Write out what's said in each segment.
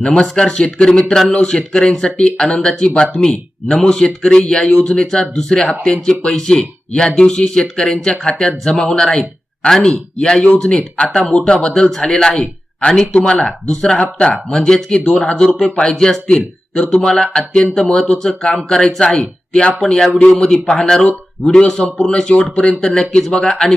नमस्कार शेतकरी मित्रांनो शेतकऱ्यांसाठी आनंदाची बातमी. नमो शेतकरी या योजनेचा दुसऱ्या हप्त्यांचे पैसे या दिवशी शेतकऱ्यांच्या खात्यात जमा होणार आहेत. आणि या योजनेत आता मोठा बदल झालेला आहे. आणि तुम्हाला दुसरा हप्ता म्हणजेच की दोन हजार रुपये पाहिजे असतील तर तुम्हाला अत्यंत महत्वाचं काम करायचं आहे. ते आपण या व्हिडिओमध्ये पाहणार आहोत. व्हिडिओ संपूर्ण शेवटपर्यंत नक्कीच बघा आणि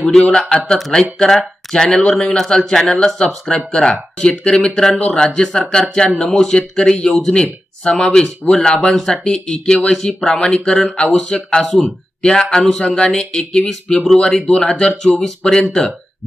व्हिडिओला आताच लाईक करा. चॅनलवर नवीन असाल चॅनलला सबस्क्राईब करा. शेतकरी मित्रांनो राज्य सरकारच्या नमो शेतकरी योजनेत समावेश व लाभांसाठी ईकेवायसी प्रमाणीकरण आवश्यक असून त्या अनुषंगाने एकवीस फेब्रुवारी दोन हजार चोवीसपर्यंत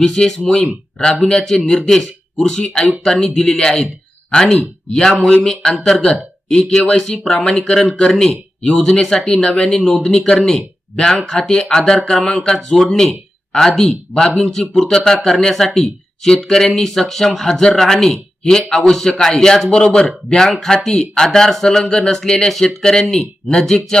विशेष मोहीम राबविण्याचे निर्देश कृषी आयुक्तांनी दिलेले आहेत. आणि या मोहिमे अंतर्गत ई केवायसी प्रमाणीकरण करणे योजनेसाठी नव्याने नोंदणी करणे बँक खाते आधार क्रमांकात जोडणे आदी बाबींची पूर्तता करण्यासाठी शेतकऱ्यांनी सक्षम हजर राहणे हे आवश्यक आहे. त्याचबरोबर बँक खाती आधार संलग्न नसलेल्या शेतकऱ्यांनी नजीकच्या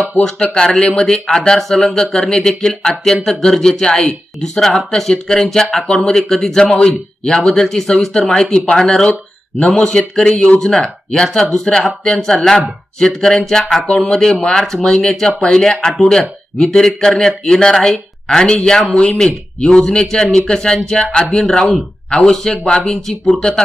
पोस्ट कार्यालयामध्ये आधार संलग्न करणे देखील अत्यंत गरजेचे आहे. दुसरा हप्ता शेतकऱ्यांच्या अकाउंटमध्ये कधी जमा होईल याबद्दलची सविस्तर माहिती पाहणार आहोत. नमो शेतकरी योजना याचा दुसऱ्या हप्त्यांचा लाभ शेतकऱ्यांच्या अकाउंटमध्ये मार्च महिन्याच्या पहिल्या आठवड्यात वितरित करण्यात येणार आहे. आणि या मोहिमेत योजनेच्या निकषांच्या अधीन राहून आवश्यक बाबींची पूर्तता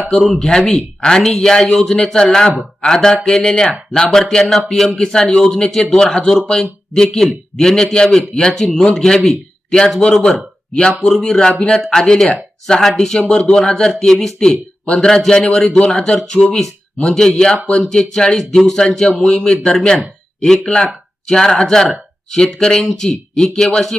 करून घ्यावी आणि या योजनेचा लाभ अदा केलेल्या लाभार्थ्यांना पीएम किसान योजनेचे दोन हजार रुपये देखील देण्यात यावेत याची नोंद घ्यावी. त्याचबरोबर यापूर्वी राबविण्यात आलेल्या सहा डिसेंबर दोन हजार तेवीस ते पंधरा जानेवारी दोन हजार चोवीस म्हणजे या पंचेचाळीस दिवसांच्या मोहिमे दरम्यान एक लाख चार हजार शेतकऱ्यांची ई केवायसी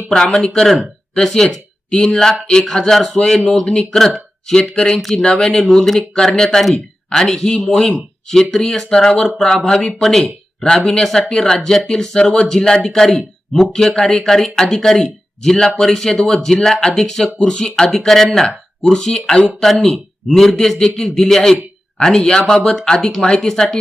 प्रामाणीकरण तसेच तीन लाख एक हजार सोय नोंदणी करत शेतकऱ्यांची नव्याने नोंदणी करण्यात आली आणि ही मोहीम क्षेत्रीय स्तरावर प्रभावीपणे राबविण्यासाठी राज्यातील सर्व जिल्हाधिकारी मुख्य कार्यकारी अधिकारी जिल्हा परिषद व जिल्हा अधीक्षक कृषी अधिकाऱ्यांना कृषी आयुक्तांनी निर्देश देखील दिले आहेत. आणि याबाबत अधिक माहितीसाठी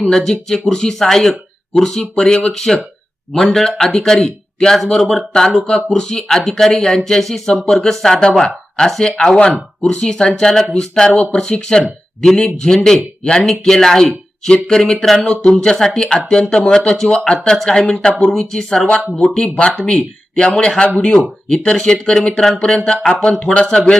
नजीकचे कृषी सहाय्यक कृषी पर्यवेक्षक मंडळ अधिकारी त्याचबरोबर तालुका कृषी अधिकारी यांच्याशी संपर्क साधावा असे आवाहन कृषी संचालक विस्तार व प्रशिक्षण दिलीप झेंडे यांनी केलं आहे. शेतकरी मित्रांनो तुमच्यासाठी अत्यंत महत्वाची व आताच काही मिनिटापूर्वीची सर्वात मोठी बातमी त्यामुळे हा व्हिडिओ इतर शेतकरी मित्रांपर्यंत आपण थोडासा वेळ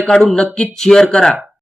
काढून नक्कीच शेअर करा.